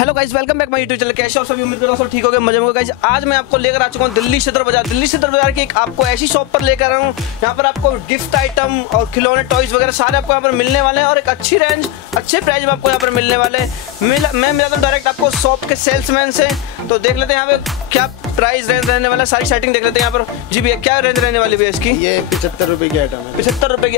Guys welcome back my YouTube channel कैसे और सभी? उम्मीद करो सब ठीक हो गए मज़े में गाइस आज मैं आपको लेकर आ चुका हूँ दिल्ली सदर बाज़ार। दिल्ली सदर बाज़ार की एक आपको ऐसी शॉप पर लेकर आया हूँ यहाँ पर आपको गिफ्ट आइटम और खिलौने टॉयज वगैरह सारे आपको यहाँ पर मिलने वाले हैं और एक अच्छी रेंज अच्छे प्राइस में आपको यहाँ पर मिलने वाले हैं। मैं मिला डायरेक्ट आपको शॉप के सेल्समैन से। तो देख लेते हैं यहाँ पे क्या प्राइस रेंज रहने वाला सारी सेटिंग देख लेते हैं यहाँ पर। जी भैया क्या रेंज रहने वाली भैया इसकी? ये पिछहत्तर रुपए की आइटम है। पिछहत्तर रुपए की।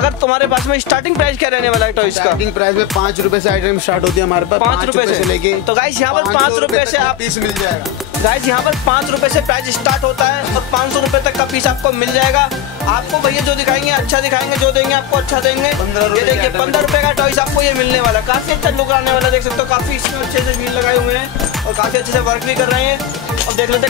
अगर तुम्हारे पास में स्टार्टिंग प्राइस क्या रहने वाला है टॉयज का? स्टार्टिंग प्राइस में पाँच रुपए से आइटम स्टार्ट होती है हमारे पास। पाँच रुपए से लेके तो गाइस यहाँ पर पाँच रुपए से आप पीस मिल जाएगा। गाइस यहाँ पर पाँच रुपए से प्राइस स्टार्ट होता है और पाँच सौ रुपए तक का पीस आपको मिल जाएगा। आपको भैया जो दिखाएँगे अच्छा दिखाएँगे जो देंगे आपको अच्छा देंगे। ये देखिए पंद्रह रुपए का टॉइस आपको ये मिलने वाला काफ़ी अच्छा लुक आने वाला देख सकते हो काफ़ी इसमें अच्छे से व्हील लगाए हुए हैं और काफ़ी अच्छे से वर्क भी कर रहे हैं। और देख लेते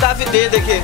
काफ़ी दे देखिए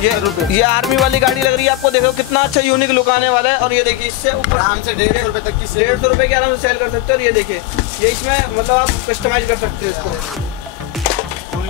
ये ये आर्मी वाली गाड़ी लग रही है आपको देखो कितना अच्छा यूनिक लुक आने वाला है। और ये देखिए इससे ऊपर आराम से डेढ़ सौ रुपए तक की डेढ़ सौ रुपए के आराम से सेल कर सकते हो और ये देखिए ये इसमें मतलब आप कस्टमाइज कर सकते हो इसको।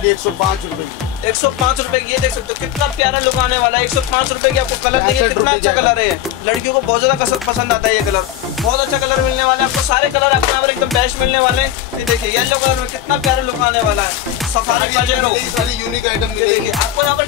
एक सौ पाँच रुपए एक सौ पाँच रुपए की ये देख सकते हो कितना प्यारा लुक आने वाला है। एक सौ पाँच रुपए की आपको कलर देखिए कितना अच्छा कलर है लड़कियों को बहुत ज़्यादा पसंद आता है ये कलर बहुत अच्छा कलर मिलने वाला है आपको सारे कलर आपको यहाँ पर एकदम बेस्ट मिलने वाले हैं। ये देखिए येलो कलर में कितना प्यारा लुक आने वाला है। सारी यूनिक आइटम मिलेगी। आपको यहाँ पर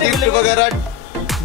गिफ्ट वगैरह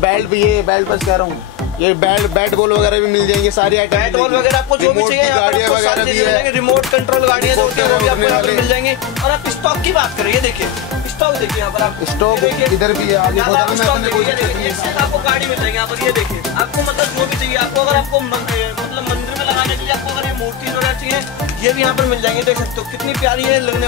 बेल्ट भी ये बेल्ट बस कह रहा हूँ। ये बैट बैट बॉल वगैरह भी मिल जाएँगे सारी आइटम बैट बॉल वगैरह आपको जो भी चाहिए गाड़ियाँ वगैरह भी है। रिमोट कंट्रोल गाड़ियाँ जो होती है वो भी आपको मिल जाएँगी। और आप स्टॉक की बात करें ये देखिए स्टॉक देखिए यहाँ पर आप। स्टॉक इधर भी है आगे आपको गाड़ी मिल जाएगी यहाँ पर ये देखिए। आपको मतलब जो भी चाहिए आपको अगर आपको मतलब मंदिर में लगाने के लिए आपको अगर ये मूर्ति वगैरह चाहिए ये भी यहाँ पर मिल जाएँगे देख सकते हो। कितनी प्यारी है लगने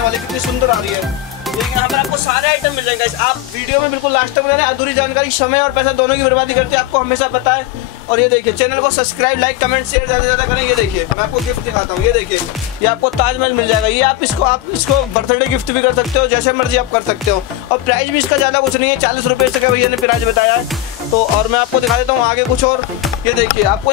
वाली कितनी सुंदर आ रही है। आपको सारे आइटम मिल जाएँगे। आप वीडियो में बिल्कुल लास्ट तक रहना अधूरी जानकारी, समय और पैसा दोनों की बर्बादी करते हैं, आपको हमेशा पता है। और ये देखिए चैनल को सब्सक्राइब लाइक कमेंट शेयर ज़्यादा ज़्यादा करें। ये देखिए, मैं आपको गिफ्ट दिखाता हूँ। ये देखिए, ये आपको ताजमहल मिल जाएगा। ये आप इसको आप इसको बर्थडे गिफ्ट भी कर सकते हो, जैसे मर्ज़ी आप कर सकते हो। और प्राइस भी इसका ज़्यादा कुछ नहीं है, चालीस रुपये से भैया ने प्राइस बताया है। तो और मैं आपको दिखा देता हूँ आगे कुछ और। ये देखिए, आपको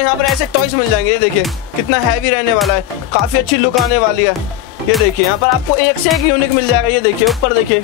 यहाँ पर ऐसे टॉयस मिल जाएँगे। ये देखिए, कितना हैवी रहने वाला है। काफ़ी अच्छी लुक आने वाली है। ये देखिए यहाँ पर आपको एक से एक यूनिक मिल जाएगा। ये देखिए ऊपर देखिए।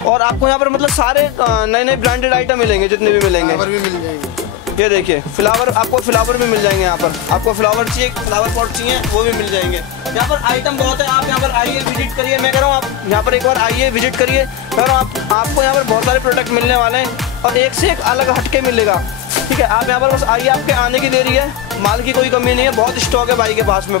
और आपको यहाँ पर मतलब सारे नए नए ब्रांडेड आइटम मिलेंगे जितने भी मिलेंगे। भी मिल जाएँगे। ये देखिए फ्लावर आपको फ्लावर भी मिल जाएँगे यहाँ पर। आपको फ्लावर चाहिए फ्लावर पॉट चाहिए वो भी मिल जाएँगे। यहाँ पर आइटम बहुत है आप यहाँ पर आइए विज़िट करिए। मैं कह रहा हूँ आप यहाँ पर एक बार आइए विज़िट करिए। कह रहा हूँ आप आपको यहाँ पर बहुत सारे प्रोडक्ट मिलने वाले हैं। और एक से एक अलग हटके मिलेगा। ठीक है, आप यहाँ पर बस आइए, आपके आने की देरी है। माल की कोई कमी नहीं है, बहुत स्टॉक है भाई के पास में,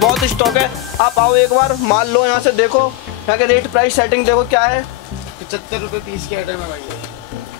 बहुत स्टॉक है। आप आओ एक बार, माल लो यहाँ से, देखो। यहाँ के रेट प्राइस सेटिंग देखो क्या है। पचहत्तर रुपये पीस के आइटम है भाई।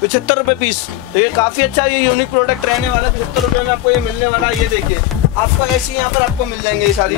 पचहत्तर रुपये पीस। तो ये काफ़ी अच्छा ये यूनिक प्रोडक्ट रहने वाला है। पचहत्तर रुपये में आपको ये मिलने वाला है ये देखिए। आपको ऐसी यहाँ पर आपको मिल जाएँगे ये सारी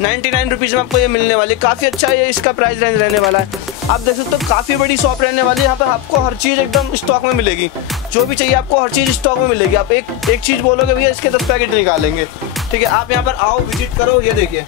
नाइन्टी नाइन रुपीज़ में आपको ये मिलने वाली काफ़ी अच्छा ये इसका प्राइस रेंज रहने वाला है। आप देख सकते हो काफ़ी बड़ी शॉप रहने वाली है। यहाँ पर आपको हर चीज़ एकदम स्टॉक में मिलेगी। जो भी चाहिए आपको हर चीज़ स्टॉक में मिलेगी। आप एक एक चीज़ बोलोगे भैया इसके दस पैकेट निकालेंगे। ठीक है आप यहाँ पर आओ विज़िट करो। ये देखिए।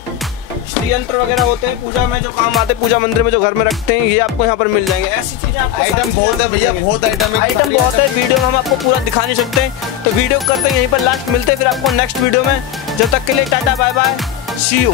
यंत्र वगैरह होते हैं पूजा में जो काम आते हैं पूजा मंदिर में जो घर में रखते हैं ये आपको यहाँ पर मिल जाएँगे। ऐसी चीज़ें आइटम बहुत है भैया बहुत आइटम है। आइटम बहुत है वीडियो में हम आपको पूरा दिखा नहीं सकते। तो वीडियो करते हैं यहीं पर लास्ट मिलते हैं फिर आपको नेक्स्ट वीडियो में। जब तक के लिए tata bye bye see you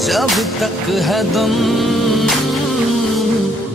जब तक है दम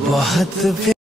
बहुत